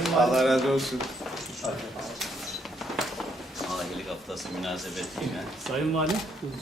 Valim. Allah razı olsun. Ahilik haftası münasebetiyle Sayın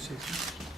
şey.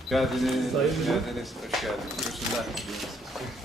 Geldiniz, Sayın hoş Müdür. geldiniz, hoş geldiniz. Buyursunlar.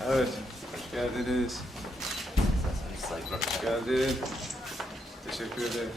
Evet, hoş geldiniz. Hoş geldin. Teşekkür ederim.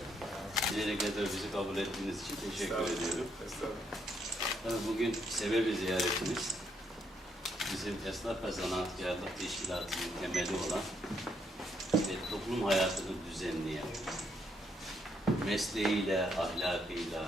öncelikle de bizi kabul ettiğiniz için teşekkür ediyorum. Estağfurullah. Tabii bugün sebebi ziyaretimiz bizim Esnaf ve Sanatkarlık Teşkilatı'nın temeli olan toplum hayatını düzenleyen, mesleğiyle, ahlakıyla,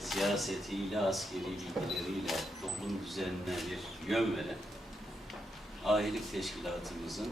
siyasetiyle, askeri bilgileriyle toplum düzenine bir yön veren ahilik teşkilatımızın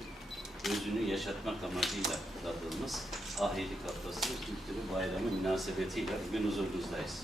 özünü yaşatmak amacıyla kutladığımız Ahilik Haftası Kültürü Bayramı münasebetiyle bugün huzurunuzdayız.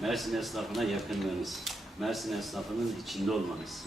Mersin esnafına yakınlığınız, Mersin esnafının içinde olmanız,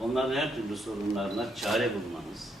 onların her türlü sorunlarına çare bulmanız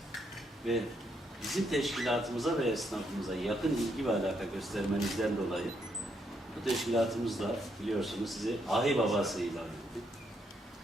ve bizim teşkilatımıza ve esnafımıza yakın ilgi ve alaka göstermenizden dolayı bu teşkilatımız da biliyorsunuz sizi ahi babası ilan etti.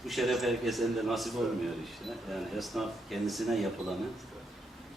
Bu şeref herkesin de nasip olmuyor işte. Yani esnaf kendisine yapılanı,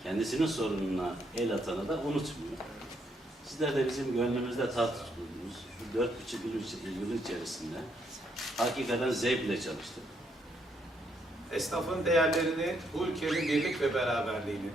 kendisinin sorununa el atanı da unutmuyor. Sizler de bizim gönlümüzde tat tutturdunuz. Bu dört buçuk yıl, yıl içerisinde hakikaten zevkle çalıştık. esnafın değerlerini, bu ülkenin birlik ve beraberliğini,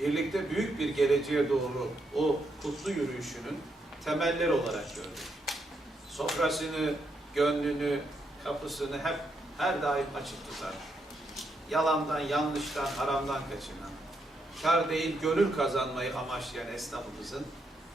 birlikte büyük bir geleceğe doğru o kutlu yürüyüşünün temelleri olarak gördük. Sofrasını, gönlünü, kapısını hep her daim açık tutar. Yalandan, yanlıştan, haramdan kaçınan, kar değil gönül kazanmayı amaçlayan esnafımızın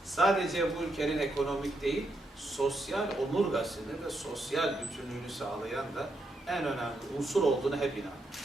sadece bu ülkenin ekonomik değil, sosyal omurgasını ve sosyal bütünlüğünü sağlayan da en önemli unsur olduğunu hep inandık.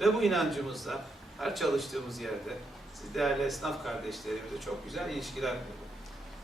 Ve bu inancımızla her çalıştığımız yerde siz değerli esnaf kardeşlerimizle çok güzel ilişkiler kurduk.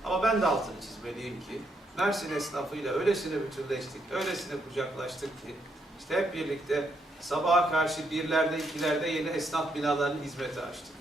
Ama ben de altını çizmeliyim ki Mersin esnafıyla öylesine bütünleştik, öylesine kucaklaştık ki işte hep birlikte sabaha karşı birlerde, ikilerde yeni esnaf binalarının hizmete açtık.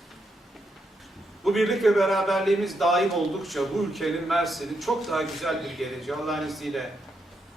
Bu birlik ve beraberliğimiz daim oldukça bu ülkenin Mersin'in çok daha güzel bir geleceği Allah'ın izniyle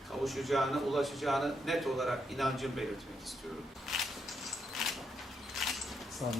kavuşacağını, ulaşacağını net olarak inancım belirtmek istiyorum. Sağ olun.